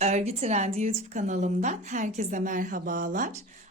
Örgü Trendi YouTube kanalımdan herkese merhabalar.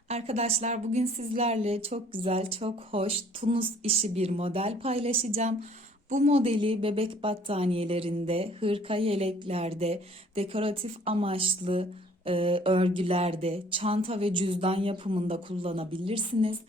Arkadaşlar bugün sizlerle çok güzel, çok hoş Tunus işi bir model paylaşacağım. Bu modeli bebek battaniyelerinde, hırka yeleklerde, dekoratif amaçlı e, örgülerde, çanta ve cüzdan yapımında kullanabilirsiniz.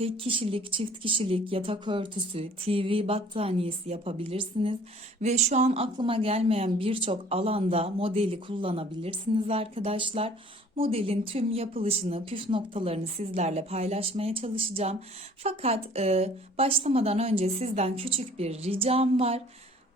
Tek kişilik, çift kişilik yatak örtüsü, TV battaniyesi yapabilirsiniz ve şu an aklıma gelmeyen birçok alanda modeli kullanabilirsiniz arkadaşlar. Modelin tüm yapılışını, püf noktalarını sizlerle paylaşmaya çalışacağım. Fakat e, başlamadan önce sizden küçük bir ricam var.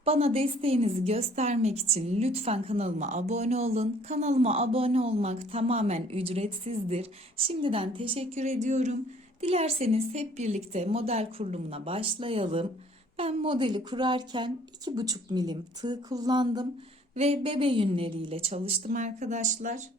Bana desteğinizi göstermek için lütfen kanalıma abone olun. Kanalıma abone olmak tamamen ücretsizdir. Şimdiden teşekkür ediyorum. Dilerseniz hep birlikte model kurulumuna başlayalım. Ben modeli kurarken 2,5 milim tığ kullandım ve bebe yünleriyle çalıştım arkadaşlar.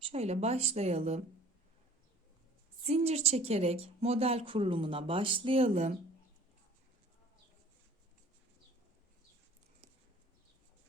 Şöyle başlayalım. Zincir çekerek model kurulumuna başlayalım.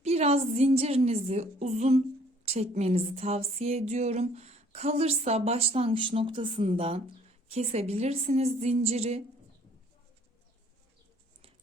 Biraz zincirinizi uzun çekmenizi tavsiye ediyorum. Kalırsa başlangıç noktasından kesebilirsiniz zinciri.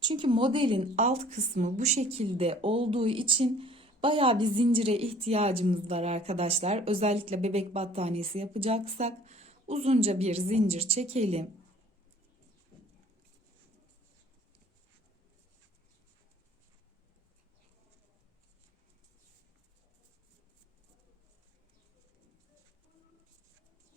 Çünkü modelin alt kısmı bu şekilde olduğu için bayağı bir zincire ihtiyacımız var arkadaşlar. Özellikle bebek battaniyesi yapacaksak uzunca bir zincir çekelim.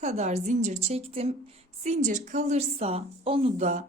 Kadar zincir çektim. Zincir kalırsa onu da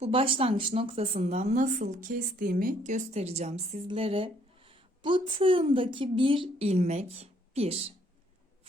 bu başlangıç noktasından nasıl kestiğimi göstereceğim sizlere. Bu tığımdaki bir ilmek bir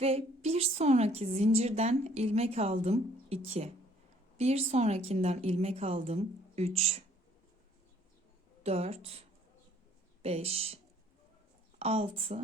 ve bir sonraki zincirden ilmek aldım 2. Bir sonrakinden ilmek aldım 3 4 5 6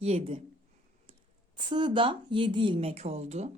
7 Tığda 7 ilmek oldu.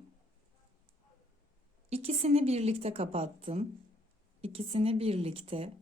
İkisini birlikte kapattım. İkisini birlikte,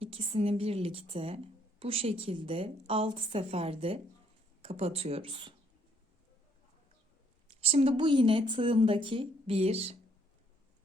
ikisini birlikte bu şekilde 6 seferde kapatıyoruz. Şimdi bu yine tığımdaki 1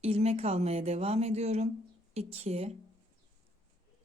ilmek almaya devam ediyorum. 2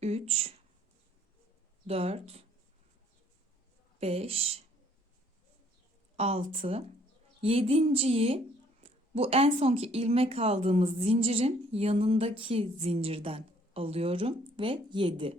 3 4 5 6 yedinciyi bu en sonki ilmek aldığımız zincirin yanındaki zincirden alıyorum ve 7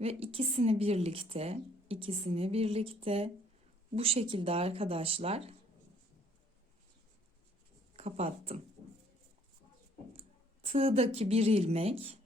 ve ikisini birlikte ikisini birlikte bu şekilde arkadaşlar kapattım. Tığdaki bir ilmek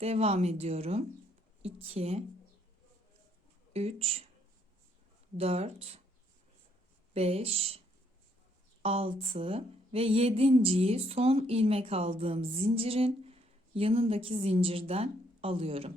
devam ediyorum. 2 3 4 5 6 ve 7.yi son ilmek aldığım zincirin yanındaki zincirden alıyorum.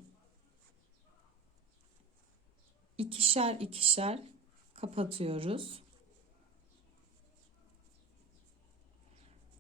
İkişer ikişer kapatıyoruz.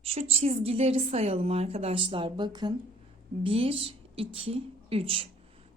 Şu çizgileri sayalım arkadaşlar. Bakın 1 2 3.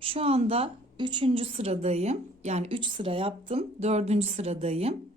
Şu anda 3. sıradayım. Yani 3 sıra yaptım. 4. sıradayım.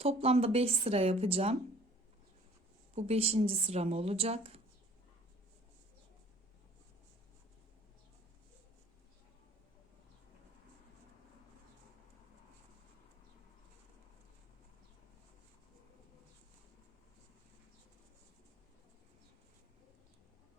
Toplamda 5 sıra yapacağım. Bu 5. sıram olacak.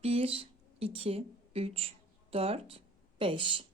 Bir, iki, üç, dört, beş.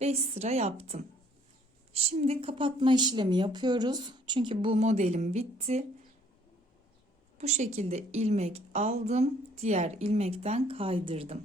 Beş sıra yaptım. Şimdi kapatma işlemi yapıyoruz. Çünkü bu modelim bitti. Bu şekilde ilmek aldım. Diğer ilmekten kaydırdım.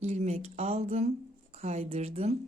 İlmek aldım, kaydırdım.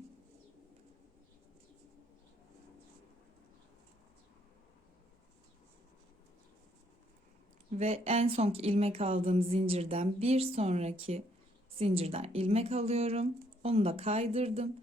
Ve en sonki ilmek aldığım zincirden bir sonraki zincirden ilmek alıyorum. Onu da kaydırdım.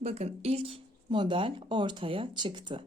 Bakın ilk model ortaya çıktı.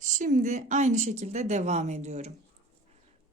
Şimdi aynı şekilde devam ediyorum.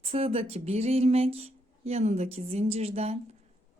Tığdaki bir ilmek, yanındaki zincirden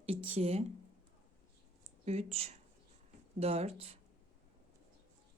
2 3 4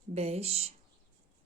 5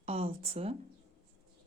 6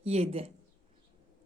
7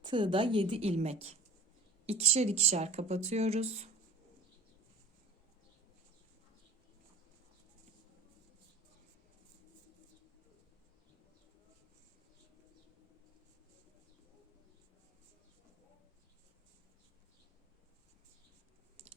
tığda 7 ilmek ikişer ikişer kapatıyoruz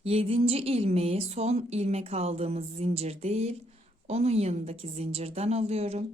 Yedinci ilmeği son ilmek aldığımız zincir değil, onun yanındaki zincirden alıyorum.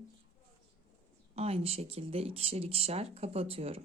Aynı şekilde ikişer ikişer kapatıyorum.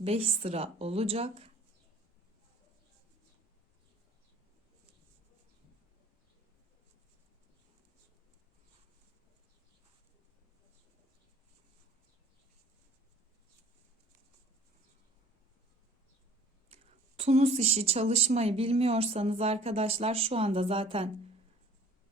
5 sıra olacak. Tunus işi çalışmayı bilmiyorsanız arkadaşlar şu anda zaten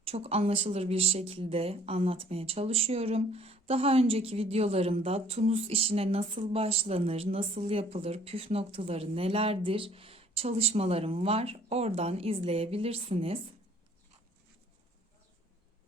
çok anlaşılır bir şekilde anlatmaya çalışıyorum. Daha önceki videolarımda Tunus işine nasıl başlanır, nasıl yapılır, püf noktaları nelerdir çalışmalarım var. Oradan izleyebilirsiniz.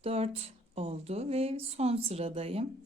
4 oldu ve son sıradayım.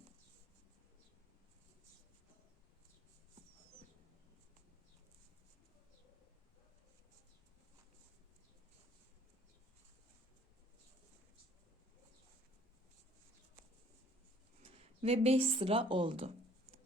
Ve 5 sıra oldu.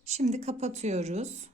Şimdi kapatıyoruz.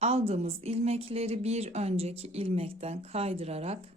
Aldığımız ilmekleri bir önceki ilmekten kaydırarak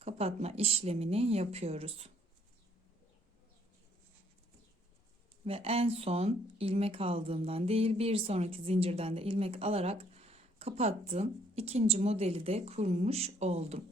kapatma işlemini yapıyoruz. Ve en son ilmek aldığımdan değil bir sonraki zincirden de ilmek alarak kapattım. İkinci modeli de kurmuş oldum.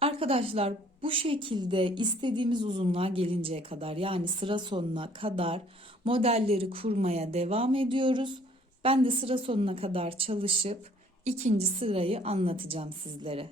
Arkadaşlar bu şekilde istediğimiz uzunluğa gelinceye kadar yani sıra sonuna kadar modelleri kurmaya devam ediyoruz. Ben de sıra sonuna kadar çalışıp ikinci sırayı anlatacağım sizlere.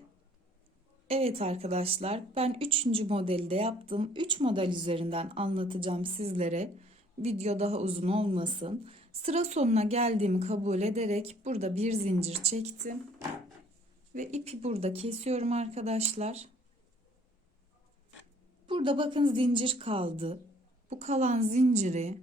Evet arkadaşlar ben üçüncü modeli de yaptım. Üç model üzerinden anlatacağım sizlere. Video daha uzun olmasın. Sıra sonuna geldiğimi kabul ederek burada bir zincir çektim. Ve ipi burada kesiyorum arkadaşlar. Burada bakın zincir kaldı. Bu kalan zinciri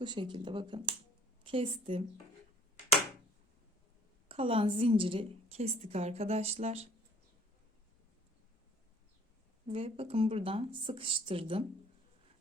bu şekilde bakın kestim. Kalan zinciri kestik arkadaşlar. Ve bakın buradan sıkıştırdım.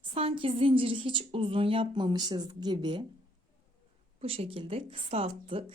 Sanki zinciri hiç uzun yapmamışız gibi bu şekilde kısalttık.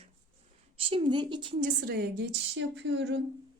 Şimdi ikinci sıraya geçiş yapıyorum.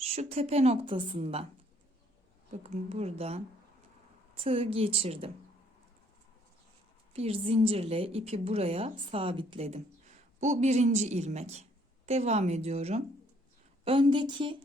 Şu tepe noktasından bakın buradan tığ geçirdim. Bir zincirle ipi buraya sabitledim. Bu birinci ilmek. Devam ediyorum. Öndeki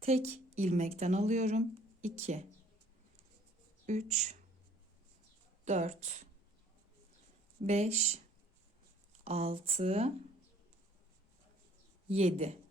tek ilmekten alıyorum. 2 3 4 5 6 7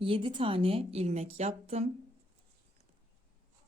7 tane ilmek yaptım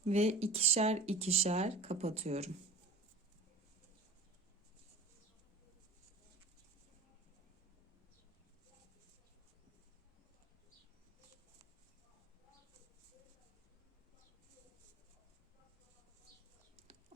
ve ikişer ikişer kapatıyorum.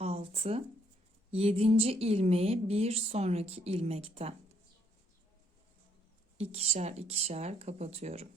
Altı, yedinci ilmeği bir sonraki ilmekten ikişer ikişer kapatıyorum.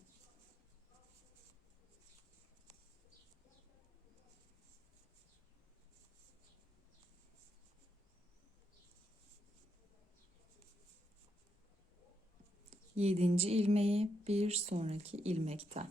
Yedinci ilmeği bir sonraki ilmekten.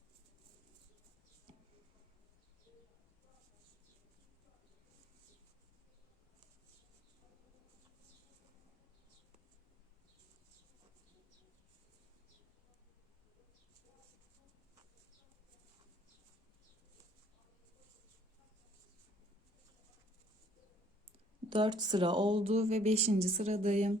4 sıra oldu ve 5. sıradayım.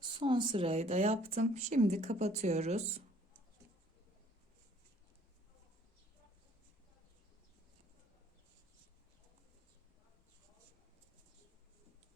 Son sırayı da yaptım. Şimdi kapatıyoruz.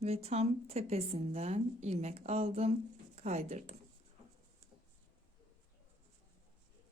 Ve tam tepesinden ilmek aldım, kaydırdım.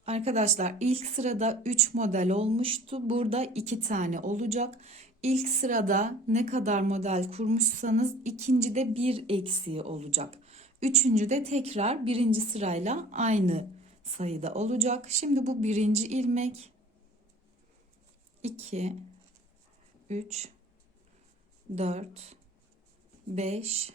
Arkadaşlar ilk sırada 3 model olmuştu. Burada 2 tane olacak. İlk sırada ne kadar model kurmuşsanız ikincide bir eksiği olacak. Üçüncüde tekrar birinci sırayla aynı sayıda olacak. Şimdi bu birinci ilmek 2 3 4 5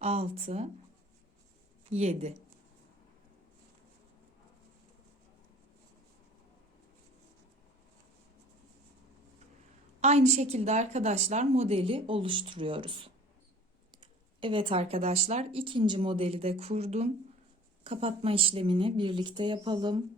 6 7 Aynı şekilde arkadaşlar modeli oluşturuyoruz. Evet arkadaşlar ikinci modeli de kurdum. Kapatma işlemini birlikte yapalım.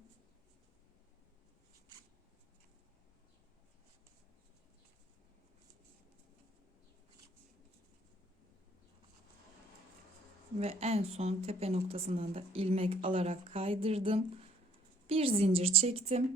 Ve en son tepe noktasından da ilmek alarak kaydırdım. Bir zincir çektim.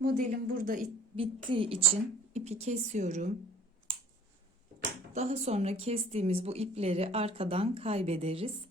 Modelim burada bittiği için ipi kesiyorum. Daha sonra kestiğimiz bu ipleri arkadan kaybederiz.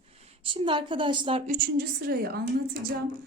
Şimdi arkadaşlar 3. sırayı anlatacağım.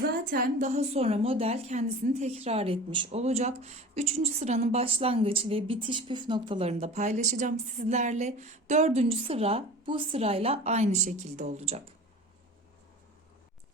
Zaten daha sonra model kendisini tekrar etmiş olacak. 3. sıranın başlangıç ve bitiş püf noktalarını da paylaşacağım sizlerle. 4. sıra bu sırayla aynı şekilde olacak.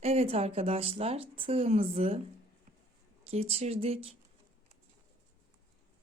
Evet arkadaşlar tığımızı geçirdik.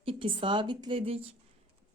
İpi sabitledik.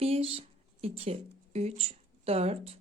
1 2 3 4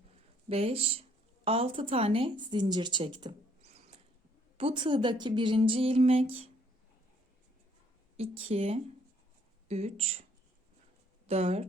5 6 tane zincir çektim. Bu tığdaki birinci ilmek 2 3 4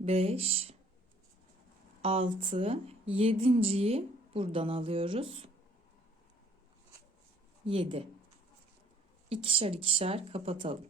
5 6 7.yi buradan alıyoruz. 7 ikişer ikişer kapatalım.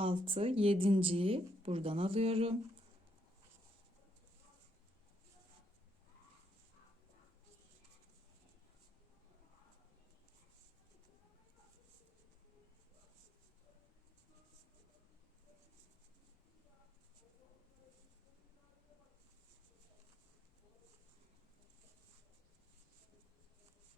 6, 7.yi buradan alıyorum.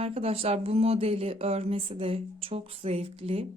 Arkadaşlar bu modeli örmesi de çok zevkli.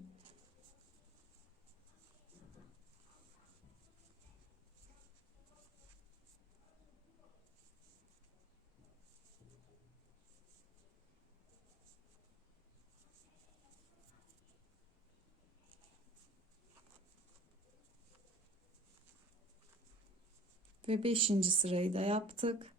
Ve beşinci sırayı da yaptık.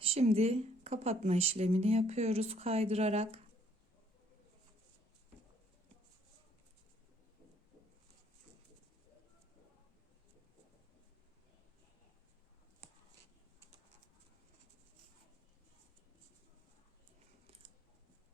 Şimdi kapatma işlemini yapıyoruz kaydırarak.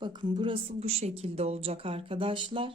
Bakın burası bu şekilde olacak arkadaşlar.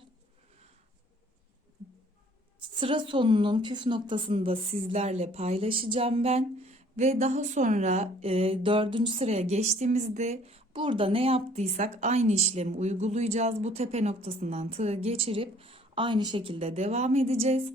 Sıra sonunun püf noktasını da sizlerle paylaşacağım ben. Ve daha sonra e, dördüncü sıraya geçtiğimizde burada ne yaptıysak aynı işlemi uygulayacağız. Bu tepe noktasından tığı geçirip aynı şekilde devam edeceğiz.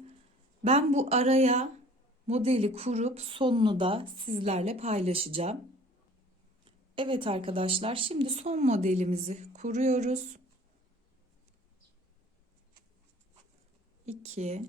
Ben bu araya modeli kurup sonunu da sizlerle paylaşacağım. Evet arkadaşlar şimdi son modelimizi kuruyoruz. 2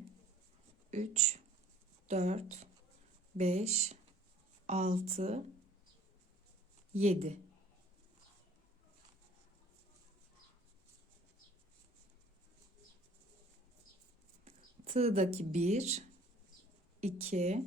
3 4 5 6 7 Tığdaki 1, 2,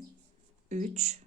3,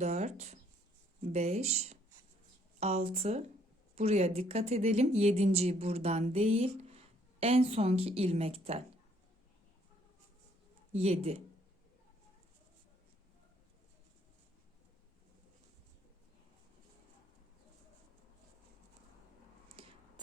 4, 5, 6. Buraya dikkat edelim. Yedinciyi buradan değil. En sonki ilmekten. 7.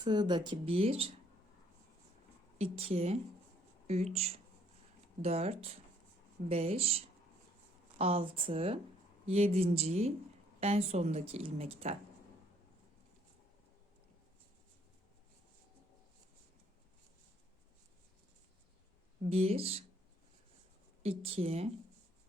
Tığdaki 1, 2, 3, 4, 5, 6, 7. en sondaki ilmekten. Bir, iki,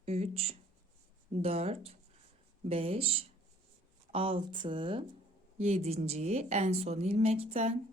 üç, dört, beş, altı, yedinci en son ilmekten.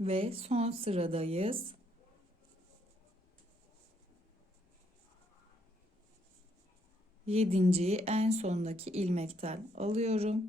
Ve son sıradayız. Yedinciyi en sondaki ilmekten alıyorum.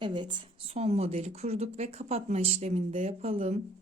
Evet, son modeli kurduk ve kapatma işlemini de yapalım.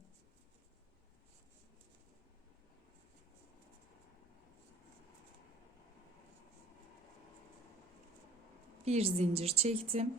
Bir zincir çektim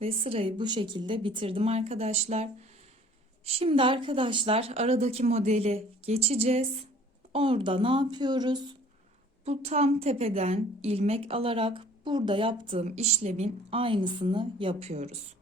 ve sırayı bu şekilde bitirdim arkadaşlar. Şimdi arkadaşlar aradaki modeli geçeceğiz. Orada ne yapıyoruz? Bu tam tepeden ilmek alarak burada yaptığım işlemin aynısını yapıyoruz.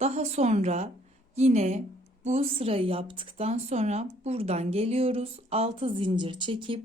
Daha sonra yine bu sırayı yaptıktan sonra buradan geliyoruz. 6 zincir çekip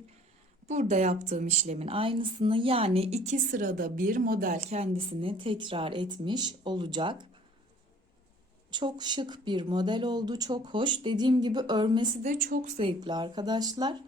burada yaptığım işlemin aynısını yani iki sırada bir model kendisini tekrar etmiş olacak. Çok şık bir model oldu. Çok hoş. Dediğim gibi örmesi de çok zevkli arkadaşlar.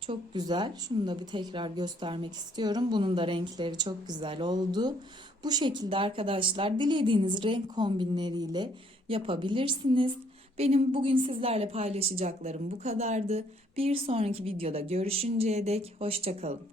Çok güzel. Şunu da bir tekrar göstermek istiyorum. Bunun da renkleri çok güzel oldu. Bu şekilde arkadaşlar dilediğiniz renk kombinleriyle yapabilirsiniz. Benim bugün sizlerle paylaşacaklarım bu kadardı. Bir sonraki videoda görüşünceye dek hoşçakalın.